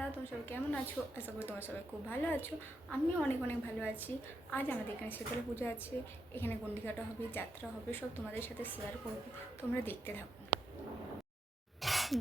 বন্ধুরা, তোমরা সবাই কেমন আছো? আশা করি তোমরা সবাই খুব ভালো আছো। আমিও অনেক অনেক ভালো আছি। আজ আমাদের এখানে শীতলা পুজো আছে। এখানে গন্ডিকাটা হবে, যাত্রা হবে, সব তোমাদের সাথে শেয়ার করব। তোমরা দেখতে থাকো।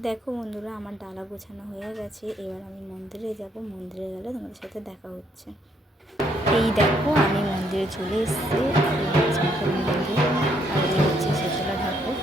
দেখো বন্ধুরা, আমার ডালা গোছানো হয়ে গেছে। এবার আমি মন্দিরে যাব। মন্দিরে গেলে তোমাদের সাথে দেখা হচ্ছে। এই দেখো, আমি মন্দিরে চলে এসেছি।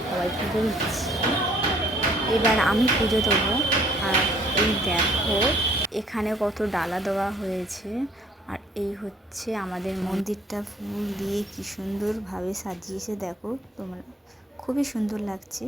সবাই পুজো এবার আমি পুজো দেবো। আর দেখো, এখানে কত ডালা দেওয়া হয়েছে। আর এই হচ্ছে আমাদের মন্দিরটা ফুল দিয়ে কি সুন্দরভাবে সাজিয়েছে। দেখো, তোমরা খুবই সুন্দর লাগছে।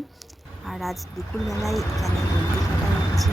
আর আজ দুপুরবেলায় এখানে গন্ডি কাটা হচ্ছে।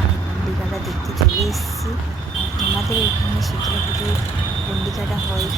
আমি গন্ডি কাটা দেখতে চলে এসেছি। আর তোমাদের এখানে শীতলা পুজোর গন্ডি কাটা হয়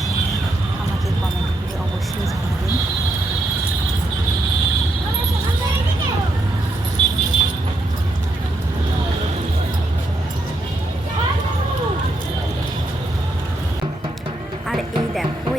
আর এই দেখো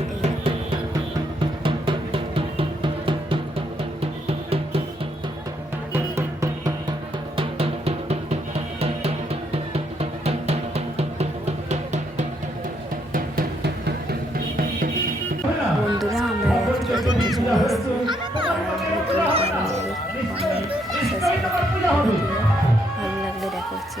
ভালো লাগলে দেখা হচ্ছে